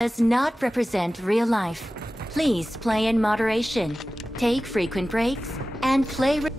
does not represent real life. Please play in moderation, take frequent breaks, and play. Re-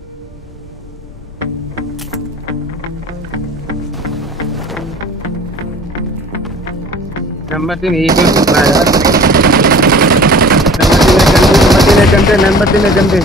number तीन एक में घुसना है यार नंबर तीन है गंदे नंबर तीन है गंदे नंबर तीन है गंदे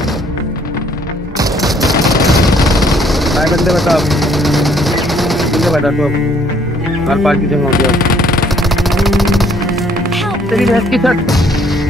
भाई बंदे बताओ ठीक है बता तू अब हर पार की जगह हो गया तेरी भैंस की छत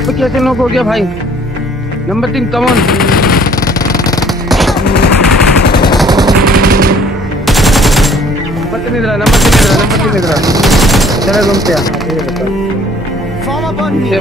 तो कैसे नोक हो गया भाई। नंबर तीन कमॉन नंबर नंबर नंबर तीन.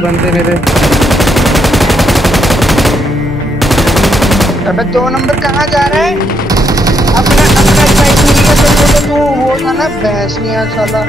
बनते मेरे। अबे दो नंबर कहाँ जा रहा है? अपना अपना तो वो तो ना भैंस नहीं साला।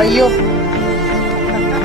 आइयो।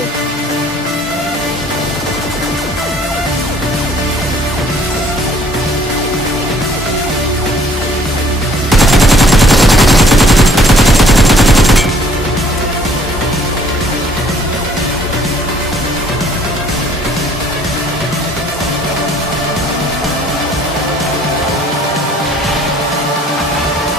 Киев.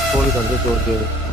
फ़ोन कर दो जोड़ के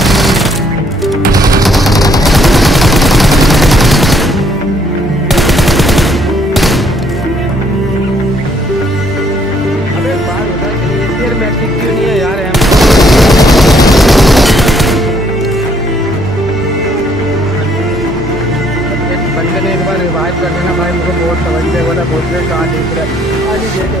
कर देना भाई, मुझे बहुत समझने वाला बहुत देर कहाँ देख रहा है। आज ही देखो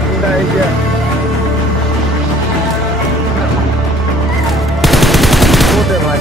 पूरा एशिया बोट है भाई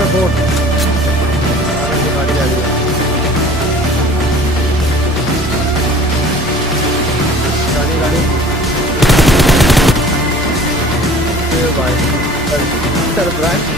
तो बोट गाड़ी आ गई गाड़ी गाड़ी। भाई सर ब्रांच